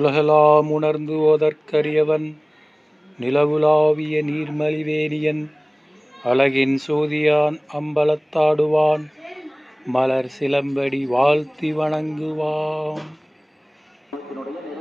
உலகலாம் உணர்ந்து ஓதற்கரியவன் நிலவுலாவிய நீர்மலிவேணியன் அழகின் சூதியான் அம்பலத்தாடுவான் மலர் சிலம்படி வாழ்த்தி வணங்குவான்.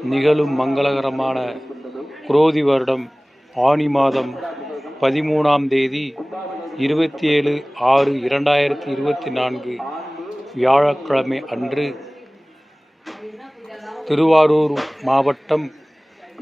நிகழும் மங்களகரமான குரோதி வருடம் ஆணி மாதம் பதிமூணாம் தேதி இருபத்தி ஏழு ஆறு இரண்டாயிரத்தி இருபத்தி நான்கு வியாழக்கிழமை அன்று திருவாரூர் மாவட்டம்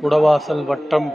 குடவாசல் வட்டம்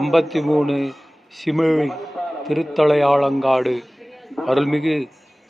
ஐம்பத்தி மூணு சிமிழி திருத்தலையாளங்காடு. அருள்மிகு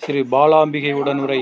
ஸ்ரீ பாலாம்பிகை உடனுரை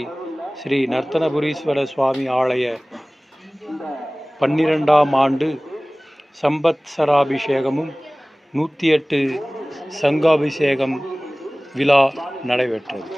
ஸ்ரீ நர்த்தனபுரீஸ்வர சுவாமி ஆலய பன்னிரெண்டாம் ஆண்டு சம்பத்சராபிஷேகமும் நூற்றி எட்டு சங்காபிஷேகம் விழா நடைபெற்றது.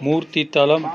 மூர்த்தி தலம்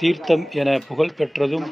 தீர்த்தம் என புகழ்பெற்றதும்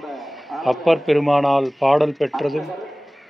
அப்பர் பெருமானால் பாடல் பெற்றதும்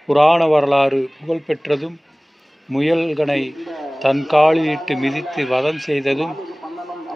புராண வரலாறு புகழ் பெற்றதும் முயல்கனை தன் காலிலிட்டு மிதித்து வதம் செய்ததும்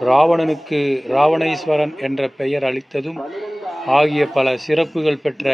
ராவணனுக்கு ராவணேஸ்வரன் என்ற பெயர் அளித்ததும் ஆகிய பல சிறப்புகள் பெற்ற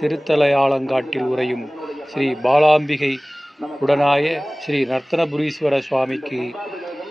திருத்தலையாளங்காட்டில் உரையும் ஸ்ரீ பாலாம்பிகை உடனாய ஸ்ரீ நர்த்தனபுரீஸ்வர சுவாமிக்கு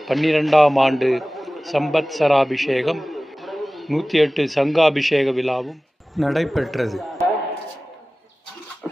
பன்னிரெண்டாம் ஆண்டு சம்பத்சராபிஷேகம் நூற்றி எட்டு சங்காபிஷேக விழாவும் நடைபெற்றது.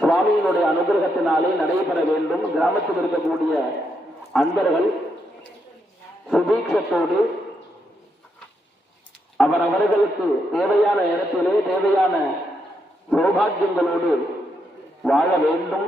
சுவாமியினுடைய அனுகிரகத்தினாலே நடைபெற வேண்டும். கிராமத்தில் இருக்கக்கூடிய அன்பர்கள் சுதீட்சத்தோடு அவரவர்களுக்கு தேவையான இடத்திலே தேவையான சௌபாகியங்களோடு வாழ வேண்டும்.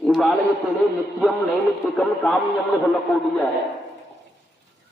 இவ்வாலயத்திலே நித்தியம் நைமித்திகம் காமியம்னு சொல்லக்கூடிய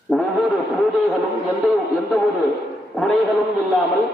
ஒவ்வொரு பூஜைகளும் எந்த எந்த ஒரு குறைகளும் இல்லாமல்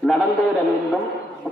நடந்தேற வேண்டும்.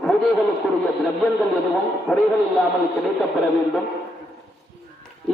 பூஜைகளுக்குரிய திரவியங்கள் எதுவும் குறைகள் இல்லாமல் கிடைக்கப்பெற வேண்டும்.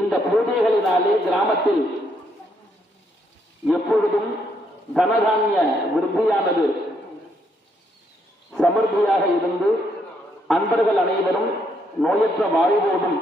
இந்த பூஜைகளினாலே கிராமத்தில் எப்பொழுதும் தனதானிய விருத்தியானது சமர்த்தியாக இருந்து அன்பர்கள் அனைவரும் நோயற்ற வாழ்வோடும்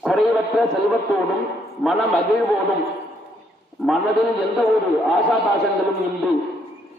குறைவற்ற செல்வத்தோடும் மன மகிழ்வோடும் மனதில் எந்த ஒரு ஆசாபாசங்களும் இன்றி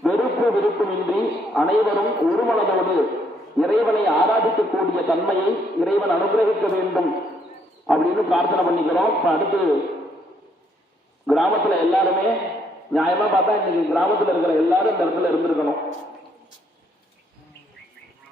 வெறுப்பு விருப்பமின்றி அனைவரும் ஒரு மனதோடு இறைவனை ஆராதிக்கக்கூடிய தன்மையை இறைவன் அனுகிரகிக்க வேண்டும் அப்படின்னு பிரார்த்தனை பண்ணிக்கிறோம். இப்ப அடுத்து கிராமத்துல எல்லாருமே நியாயமா பார்த்தா இன்னைக்கு கிராமத்துல இருக்கிற எல்லாரும் இந்த இடத்துல இருந்திருக்கணும்.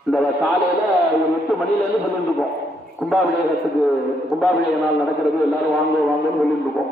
இந்த காலையில ஒரு எட்டு மணில இருந்து சொல்லிட்டு இருக்கோம் கும்பாபிஷேகத்துக்கு கும்பாபிஷேக நாள் நடக்கிறது எல்லாரும் வாங்க வாங்கன்னு சொல்லிட்டு இருக்கோம்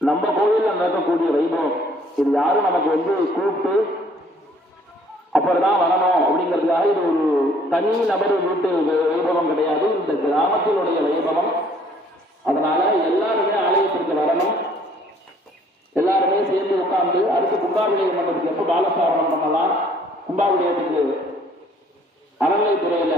நம்ம கோயில்ல நடக்கக்கூடிய வைபவம் இது யாரும் நமக்கு வந்து கூப்பிட்டு அப்புறம் வரணும். அப்படிங்கிறதுக்காக இது ஒரு தனி நபர் வீட்டு வைபவம் கிடையாது. இந்த கிராமத்தினுடைய வைபவம். அதனால எல்லாருமே ஆலயத்திற்கு வரணும். எல்லாருமே சேர்ந்து உட்கார்ந்து அடுத்து கும்பாபிஷேகம் பண்றதுக்கு எப்போ பாலஸ்தாபனம் பண்ணலாம்? கும்பாபிஷேகத்துக்கு அறநிலைத்துறையில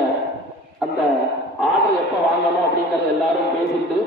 அந்த ஆர்டர் எப்போ வாங்கணும் அப்படிங்கறத எல்லாரும் பேசிட்டு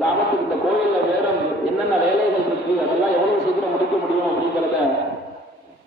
கிராமத்துக்கு இந்த கோயில்ல வேற என்னென்ன வேலைகள் இருக்கு? அதெல்லாம் எவ்வளவு சீக்கிரம் முடிக்க முடியும் அப்படிங்கிறத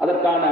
அதற்கான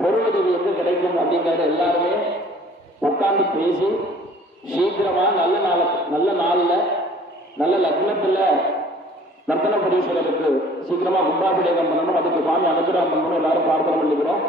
பொருளுதவி எங்க கிடைக்கும் அப்படிங்கறத எல்லாருமே உட்கார்ந்து பேசி சீக்கிரமா நல்ல நாள நல்ல நாள்ல நல்ல லக்னத்துல நர்த்தனபுரீஸ்வரருக்கு சீக்கிரமா கும்பாபிடேகம் பண்ணணும். அதுக்கு சுவாமி அனுகிரகம் பண்ணணும் எல்லாரும் பிரார்த்தனை பண்ணிக்கிறோம்.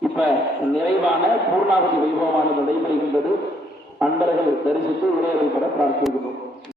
இப்ப நிறைவான பூர்ணாவதி வைபவமானது நடைபெறுகின்றது. அன்பர்கள் தரிசித்து உரையாடல் பெற பிரார்த்திக்கிறோம்